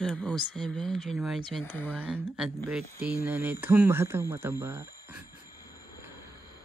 12.07, January 21, at birthday na nitong batang mataba.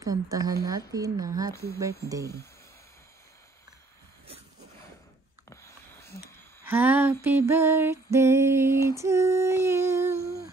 Kantahan natin ng happy birthday. Happy birthday to you.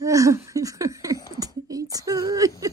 Happy birthday to you.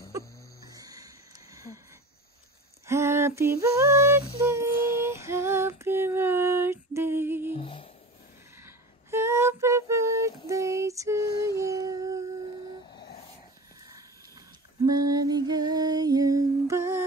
Happy birthday,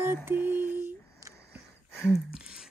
Bati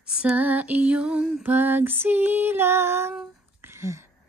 sa iyong pagsilang.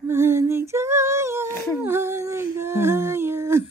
Maligayang, maligayang,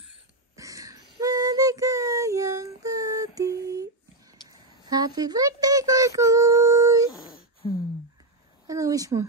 maligayang bati. Happy birthday, Koy Koy! Anong wish mo?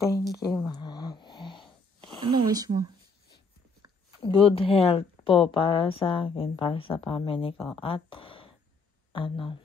Thank you, ma'am. Anong wish mo? Good health po para sa akin, para sa family ko. At, ano,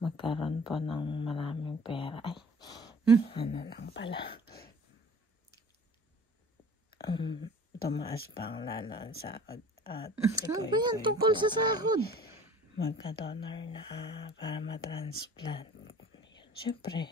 magkaroon po ng maraming pera. Ay, Hmm? ano lang pala. Um, tumaas pa ang lalo ang sahod. At si Ano ba yan tungkol sa sahod? Magka-donor na ah, para ma-transplant. Yun, Siyempre,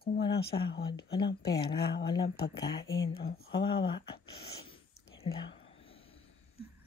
kung walang sahod, walang pera, walang pagkain, o kawawa. Yan lang.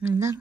Yun lang.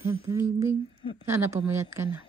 Healthy living. Sana pumayat ka na.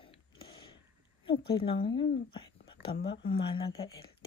Okay lang yun. Kahit mataba, umalaga, LT.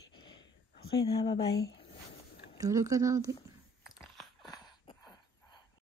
Okay na, bye-bye. Tulog ka na ulit.